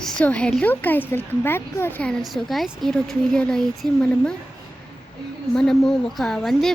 So hello guys welcome back to our channel so guys ఈరోజు వీడియోలో అయితే మనము మనము ఒక వందే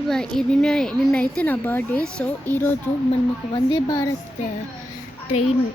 నిన్న నిన్న అయితే నా బర్త్డే సో ఈరోజు మనం ఒక వందే భారత్ ట్రైన్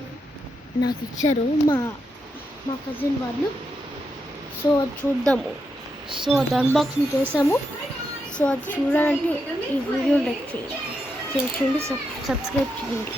నాకు ఇచ్చారు మా మా కజిన్ వాళ్ళు. సో అది చూద్దాము. సో అది అన్బాక్సింగ్ చేసాము. సో అది చూడాలంటే ఈ వీడియో లైక్ చేయండి. చేయండి సబ్ సబ్స్క్రైబ్ చేయండి.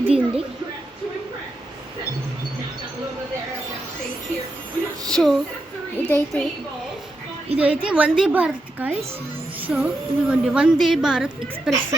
ఇది ఉంది. సో ఇదైతే ఇదైతే వందే భారత్ కాయస్ సో ఇదిగోండి Vande Bharat express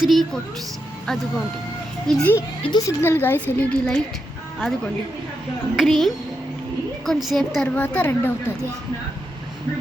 three coats అదిగోండి. ఇది ఇది సిగ్నల్ గాయస్ ఎల్ఈడి లైట్ అదిగోండి. గ్రీన్ కొంతసేపు తర్వాత రెడ్ అవుతుంది.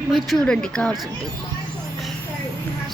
మీరు చూడండి కావాల్సింది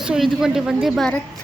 సో ఇదిగోండి వందే భారత్.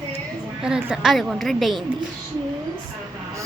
తర్వాత అదిగోండి రెడ్ అయ్యింది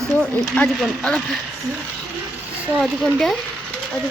సో అది కొన్ని అలా. సో అదిగోండి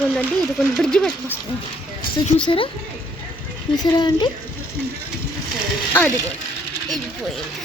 కొందంటే ఇది కొన్ని బ్రిడ్జ్ పెట్టుకొస్తుంది సో చూసారా? చూసారా అండి ఇది పోయింది.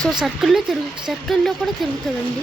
సో సర్కిల్లో తిరుగు సర్కిల్లో కూడా తిరుగుతుందండి.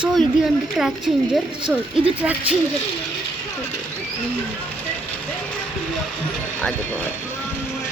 సో ఇది అండి ట్రాక్ చేంజర్ సో ఇది ట్రాక్ చేంజర్ అదిగో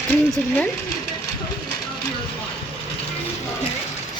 గ్రీన్ సిగ్నల్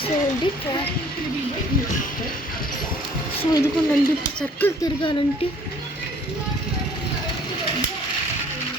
సో ఇది సో ఇదిగోండి సర్కిల్ తిరగాలంటే.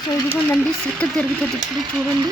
సో ఇదిగోండి సర్కిల్ తిరుగుతుంది ఇప్పుడు చూడండి.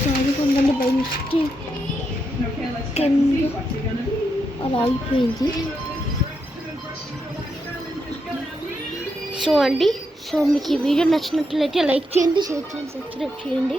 సో ఇదిగోండి బై మిస్టేక్ కింద అలా అయిపోయింది సో అండి సో మీకు ఈ వీడియో నచ్చినట్లయితే లైక్ చేయండి షేర్ చేయండి సబ్స్క్రైబ్ చేయండి.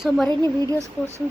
సో మరిన్ని వీడియోస్ కోసం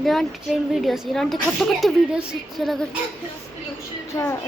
ఇలాంటి ట్రైన్ వీడియోస్ ఇలాంటి కొత్త కొత్త వీడియోస్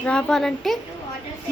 రావాలంటే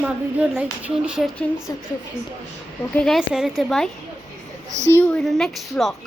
మా వీడియో లైక్ చేయండి షేర్ చేయండి సబ్స్క్రైబ్ చేయండి. ఓకే గాయ సరే అయితే bye see you in next vlog